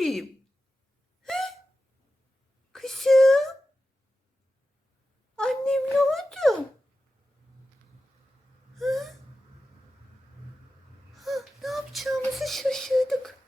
miyim? He? Kızım. Annem ne oldu? Ha? Ha, ne yapacağımızı şaşırdık.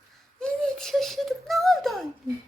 Evet şaşırdık. Ne oldu anne?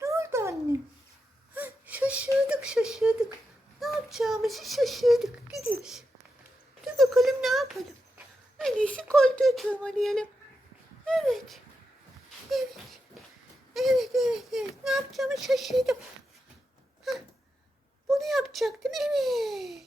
Ne oldu anne? Ha, şaşırdık şaşırdık. Ne yapacağımızı şaşırdık. Gidiyoruz. Dur bakalım ne yapalım. En iyisi koltuğu tırmalayalım. Evet. Evet. Evet. Ne yapacağımı şaşırdım. Hah, Bunu yapacaktım, evet.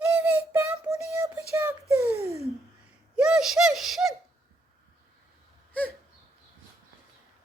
Evet, ben bunu yapacaktım. Yaşasın. Hah.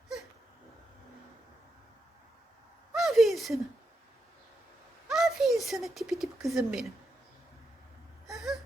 Hah. Aferin sana. Aferin sana tipi tip kızım benim. Aha.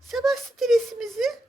Sabah stresimizi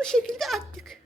bu şekilde attık.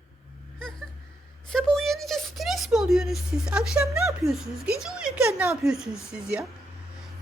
Sabah uyanınca stres mi oluyorsunuz siz? Akşam ne yapıyorsunuz? Gece uyurken ne yapıyorsunuz siz ya?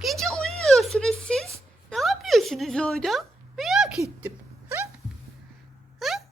Gece uyuyorsunuz siz. Ne yapıyorsunuz orada? Merak ettim. Ha? Ha?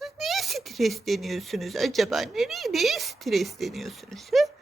Ha, Neye stresleniyorsunuz acaba? Nereye, neye stresleniyorsunuz? Ha?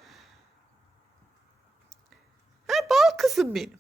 Ha, bal kızım benim.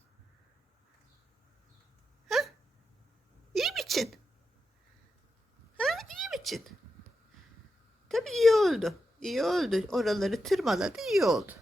Ha? İyi misin? Ha, iyi misin? Tabii iyi oldu. İyi oldu. Oraları tırmaladı, iyi oldu.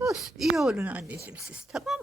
Olsun, iyi olun anneciğim siz, tamam?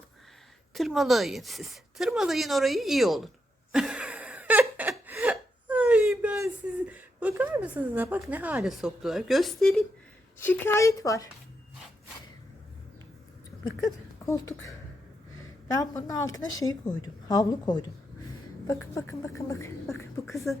Tırmalayın siz. Tırmalayın orayı, iyi olun. Ay ben sizi... Bakar mısınız? Bak ne hale soktular. Göstereyim. Şikayet var. Bakın koltuk. Ben bunun altına şey koydum. Havlu koydum. Bakın bakın bakın bakın. Bakın bu kızı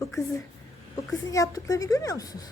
bu kızı bu kızın yaptıklarını görüyor musunuz?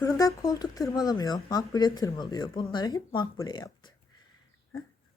Fırıldak koltuk tırmalamıyor. Makbule tırmalıyor. Bunları hep makbule yaptı.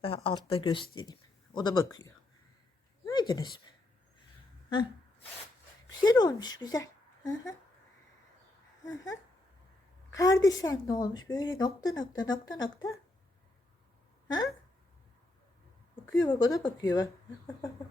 Daha altta göstereyim. O da bakıyor. Gördünüz mü? Güzel olmuş güzel. Hı. Kar desenli olmuş. Böyle nokta nokta nokta nokta. Ha? Bakıyor bak o da bakıyor bak. Bak bak bak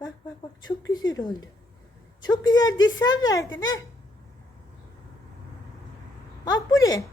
bak. Bak bak çok güzel oldu. Çok güzel desen verdin he. Makbule.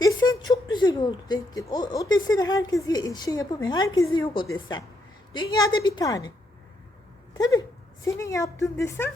Desen çok güzel oldu. de- O, o deseni herkes şey yapamıyor. Herkese yok o desen. Dünyada bir tane. Tabii senin yaptığın desen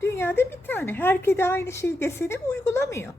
dünyada bir tane. Herkese aynı şey deseni uygulamıyor.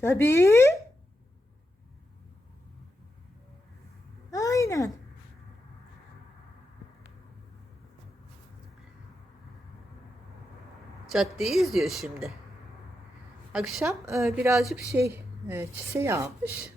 Tabii. Aynen. Caddeyi izliyor şimdi. Akşam e, birazcık şey e, çise yağmış.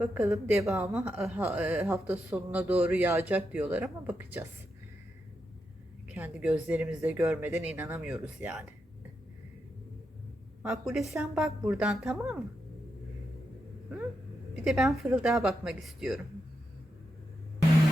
Bakalım devamı e, e, hafta sonuna doğru yağacak diyorlar ama bakacağız. Kendi gözlerimizle görmeden inanamıyoruz yani. Makbule sen bak buradan tamam mı? Hı? Bir de ben fırıldağa bakmak istiyorum.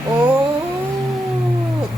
Oo,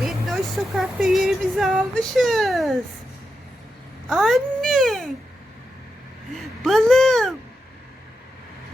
Minnoş sokakta yerimizi almışız. Anne! Balım!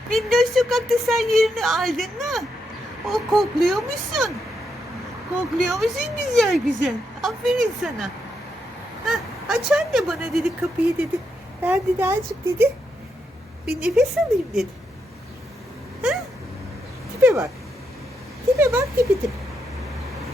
Minnoş sokakta sen yerini aldın mı? O kokluyor musun? Güzel güzel? Aferin sana. Heh, aç anne bana dedi kapıyı dedi. Ben dedi azıcık dedi. Bir nefes alayım dedi. Ha? Tipe bak. Tipe bak tipi tip.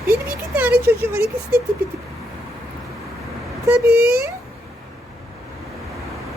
Benim iki tane çocuğum var. ikisi de tipi tip. Tabii.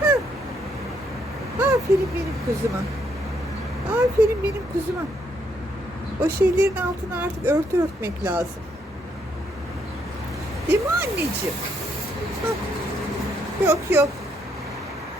Hı. Aferin benim kuzuma. Aferin benim kuzuma. O şeylerin altına artık örtü örtmek lazım. Değil mi anneciğim? Hah. Yok yok.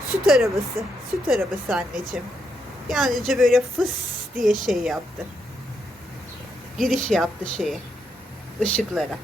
Süt arabası. Süt arabası anneciğim. Yalnızca böyle fıs diye şey yaptı. Giriş yaptı şeye. Işıklara.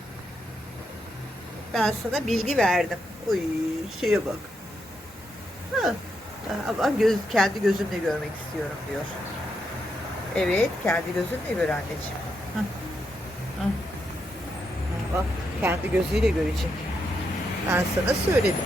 Ben sana bilgi verdim. Uy şeye bak. Ha. Ama göz, kendi gözümle görmek istiyorum diyor. Evet, kendi gözünle gör anneciğim. Hah. Bak, kendi gözüyle görecek. Ben sana söyledim.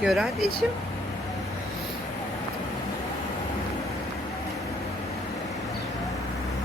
Gör anneciğim.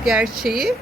Gerçeği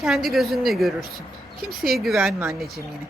kendi gözünle görürsün. Kimseye güvenme anneciğim yine.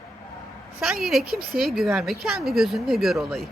Sen yine kimseye güvenme. Kendi gözünle gör olayı.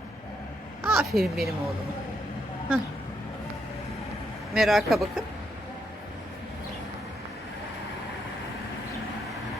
Aferin benim oğluma. Hah. Meraka bakın.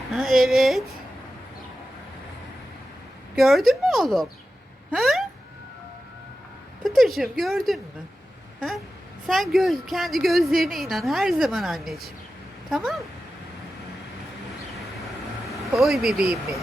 Ha, evet. Gördün mü oğlum? Ha? Pıtırcığım gördün mü? Ha? Sen göz, kendi gözlerine inan her zaman anneciğim. Tamam mı? Oy bebeğim benim.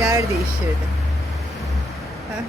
Yer değiştirdim. Hı.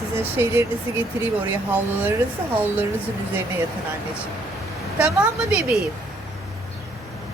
Size şeylerinizi getireyim oraya havlularınızı havlularınızın üzerine yatın anneciğim. Tamam mı bebeğim?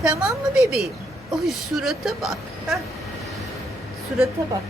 Tamam mı bebeğim? Oy surata bak. Heh. Surata bak.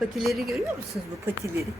Patileri görüyor musunuz bu patileri?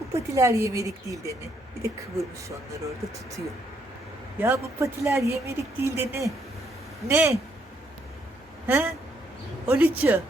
Bu patiler yemelik değil de ne? Bir de kıvırmış onlar orada tutuyor. Ya bu patiler yemelik değil de ne? Ne? He? Oluçu.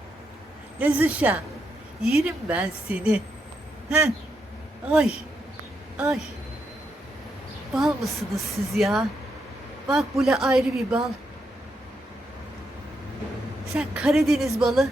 Nezuşa. Yerim ben seni. He? Ay. Ay. Bal mısınız siz ya? Bak bu la ayrı bir bal. Sen Karadeniz balı.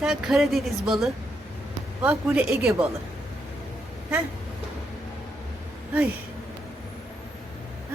Sen Karadeniz balı. Bak bu Ege balı. Heh. Ay.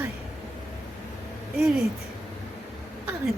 Ay. Evet. Annem.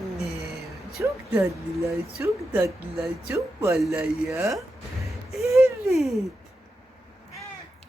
Çok tatlılar, çok tatlılar, çok vallahi ya. Evet.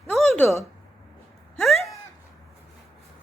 Ne oldu? Ha?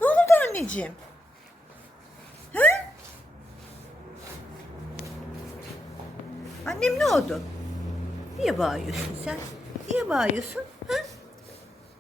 Ne oldu anneciğim? Ha? Annem ne oldu? Niye bağırıyorsun sen? Niye bağırıyorsun? Ha?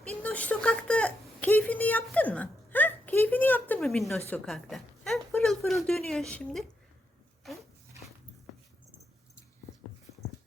Minnoş sokakta keyfini yaptın mı? Ha? Keyfini yaptın mı Minnoş sokakta? Ha? Fırıl fırıl dönüyor şimdi. Ha?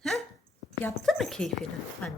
Ha? Yaptın mı keyfini annem?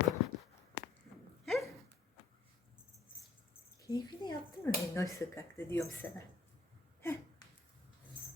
Ha? Keyfini yaptın mı Minnoş sokakta diyorum sana. Heh.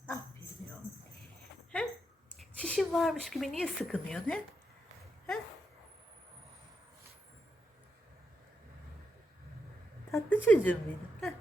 Aferin oğlum. He? Şişin varmış gibi niye sıkınıyorsun he? He? Tatlı çocuğum benim. Heh.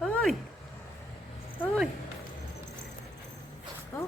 Oy. Oy.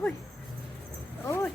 Oy. Oy.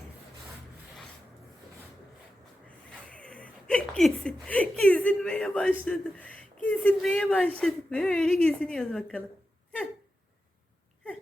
Gezin, gezinmeye başladı. Gezinmeye başladık. Böyle geziniyoruz bakalım. Heh. Heh.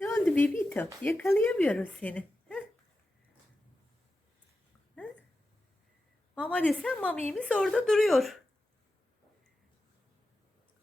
Ne oldu bebito? Yakalayamıyorum seni. Heh. Heh. Mama desen mamimiz orada duruyor.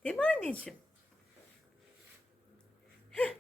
Değil mi anneciğim? Heh.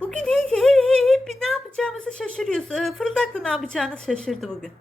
Bugün hep, hep, hep, hep ne yapacağımızı şaşırıyoruz. Ee, Fırıldak da ne yapacağını şaşırdı bugün.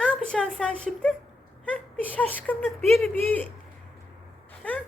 Ne yapacaksın sen şimdi? Heh, bir şaşkınlık, bir bir... Heh?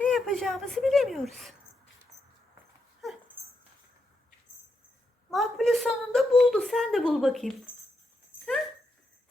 Ne yapacağımızı bilemiyoruz. Heh. Makbule sonunda buldu. Sen de bul bakayım. Heh?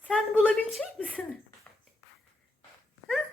Sen bulabilecek misin? Heh?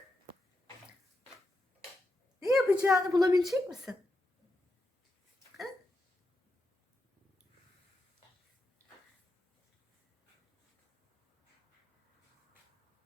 Ne yapacağını bulabilecek misin?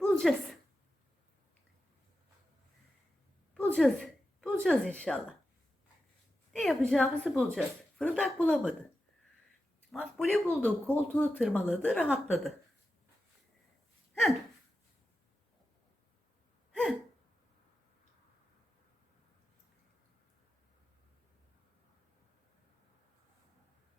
Bulacağız. Bulacağız. Bulacağız inşallah. Ne yapacağımızı bulacağız. Fırıldak bulamadı. Makbule buldu. Koltuğu tırmaladı. Rahatladı. Heh. Heh.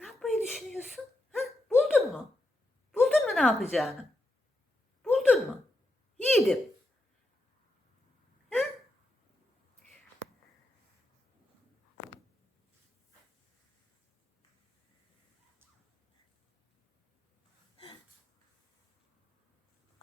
Ne yapmayı düşünüyorsun? Ha? Buldun mu? Buldun mu ne yapacağını? Buldun mu? Yiğidim.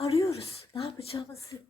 arıyoruz. Ne yapacağımızı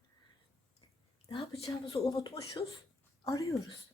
ne yapacağımızı unutmuşuz. Arıyoruz.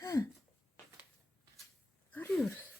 Ha. Arıyoruz.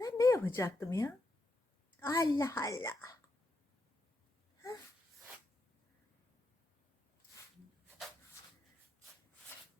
Ben ne yapacaktım ya? Allah Allah.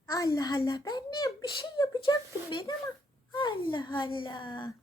Allah Allah ben ne bir şey yapacaktım ben ama Allah Allah.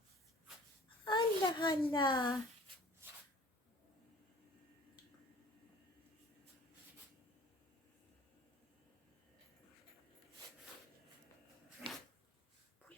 Allah Allah.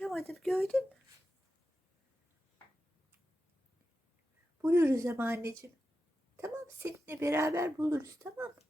Bulamadım gördün mü? Buluruz ama anneciğim. Tamam seninle beraber buluruz tamam mı?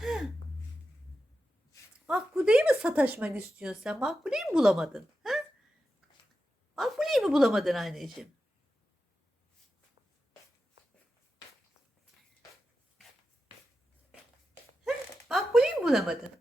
Hı. Makbule'yi mi sataşmak istiyorsun sen? Makbule'yi mi bulamadın? Ha? Makbule'yi mi bulamadın anneciğim? Makbule'yi mi bulamadın?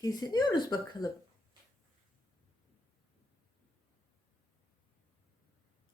Geziniyoruz bakalım.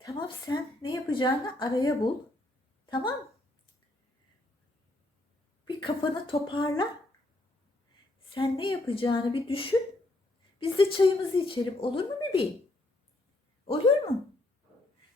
Tamam sen ne yapacağını araya bul. Tamam. Kafanı toparla. Sen ne yapacağını bir düşün. Biz de çayımızı içelim. Olur mu bebeğim? Olur mu?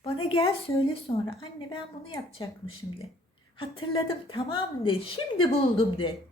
Bana gel söyle sonra. Anne ben bunu yapacakmışım de. Hatırladım tamam de. Şimdi buldum de.